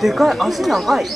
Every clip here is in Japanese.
でかい。足長い。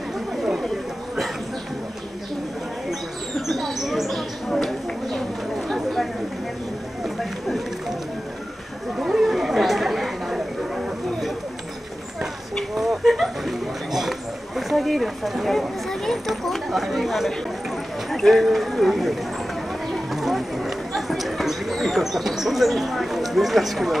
ウサギとハムスターいるウサギとちっちゃいのウサギいるウサギやろウサギどこそんなに珍しくない。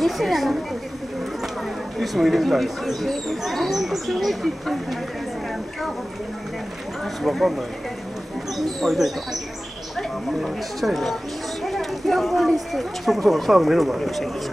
リスじゃなくてリスもいるみたい。わかんない。あ、いたいた。ちっちゃいね。そこそこサーブ目の前。これウサギウサ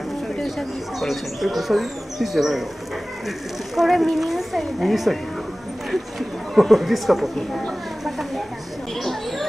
ギリスじゃないのこれミニウサギミニウサギ。リスかと。バカみたい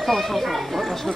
そうそうそう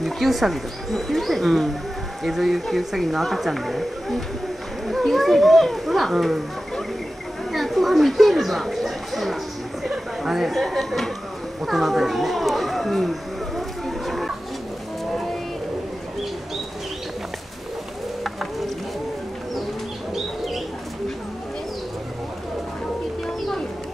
雪ウサギだ。うん。エゾユキウサギの赤ちゃんだよ。ほら、うん。ここ見てるわ。あれ。大人だよ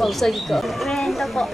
あ、うさぎか。ここ。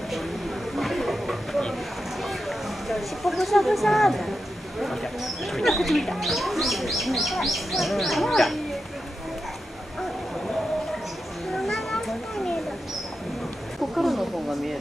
こからの方が見える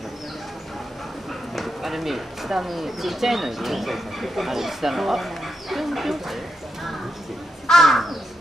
れ見る下にちっちゃいのいるあれ下のあピョンピョンってうん